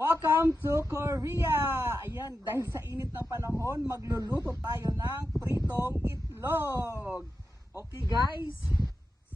Welcome to Korea! Ayan, dahil sa init ng panahon, magluluto tayo ng pritong itlog. Okay guys,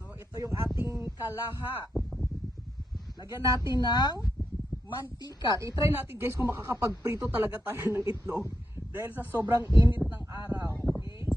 so ito yung ating kalaha. Lagyan natin ng mantika. I-try natin guys kung makakapagprito talaga tayo ng itlog. Dahil sa sobrang init ng araw. Okay?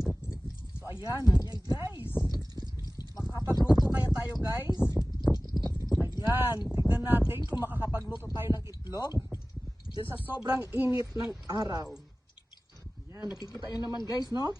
So ayan, ayan guys. Makakapagluto kaya tayo guys. Ayan, tignan natin kung makakapagluto tayo ng itlog dahil sa sobrang init ng araw. Ayan, nakikita nyo naman guys, no?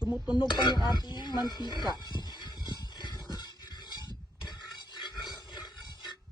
Tumutunog pa yung ating mantika.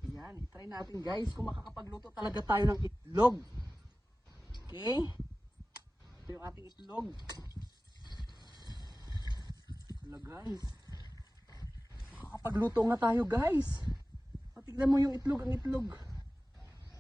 Ayan, itry natin guys kung makakapagluto talaga tayo ng itlog. Okay? Ito yung ating itlog. Hala guys. Makakapagluto nga tayo guys. Tignan mo yung itlog, ang itlog.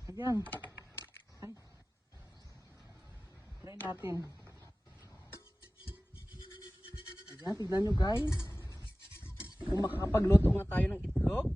Ayan. Ay. Try natin. Ayan, tignan nyo guys. Kung makakapagluto nga tayo ng itlog.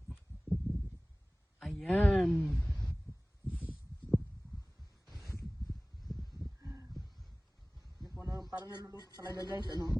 Ayan. Yan po na, parang naluluto talaga guys, ano.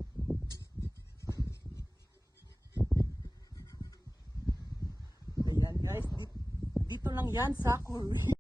Ayan guys, dito, lang yan sa Korea.